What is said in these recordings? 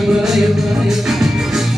выбирает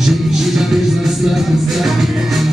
Женщина нежно статуса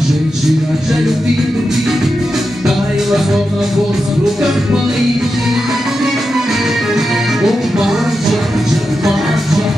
Женщина для любви. Таяла словно борт в руках моих. О, Марджа, Марджа,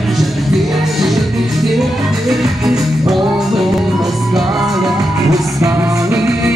где же ты, где О Он, он, искала,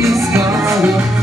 искала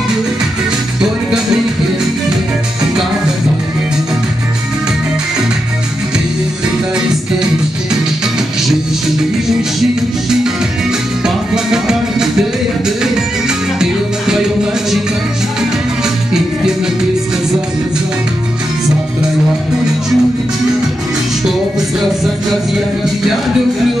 сердце, как я тебя люблю.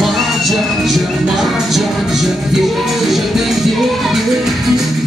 Маджа-джа, маджа-джа, ежедневник,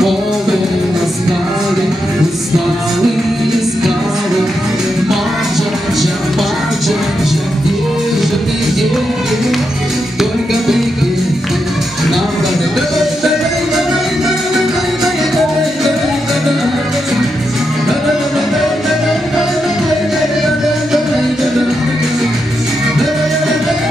Волны настали, усталые.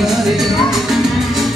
горит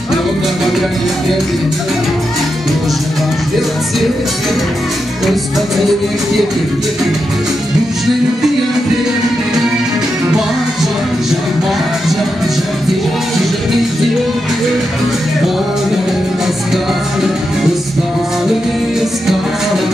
Трудно, пока не бегает Нужно вам сделать сердце Пусть поколение крепких Нужно любви ответ маджа, Джан, Марджан, Джан Девочки, же не девки Боли ласкали, устали искали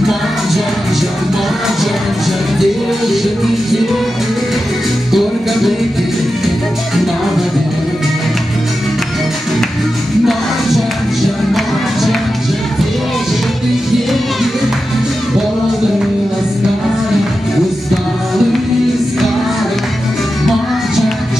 Маджа, Джан, маджа, Джан Девочки, же не девки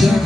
Только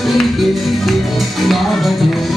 ты, ты, ты, на воде.